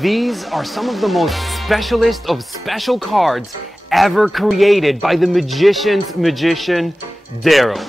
These are some of the most specialist of special cards ever created by the magician's magician, Daryl.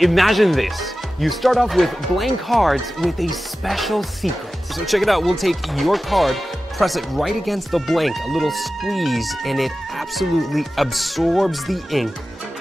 Imagine this. You start off with blank cards with a special secret. So check it out. We'll take your card, press it right against the blank, a little squeeze, and it absolutely absorbs the ink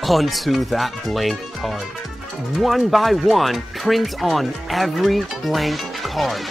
onto that blank card. One by one, print on every blank card.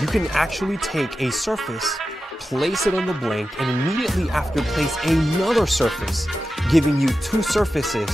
You can actually take a surface, place it on the blank, and immediately after place another surface, giving you two surfaces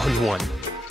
on one.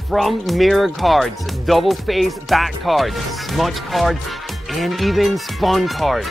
From mirror cards, double face back cards, smudge cards, and even spun cards.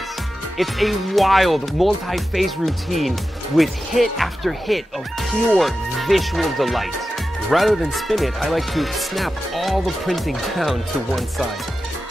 It's a wild multi-face routine with hit after hit of pure visual delight. Rather than spin it, I like to snap all the printing down to one side.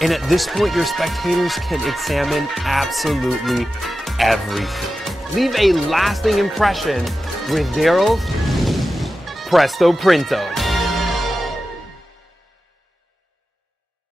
And at this point, your spectators can examine absolutely everything. Leave a lasting impression with Daryl's Presto Printo.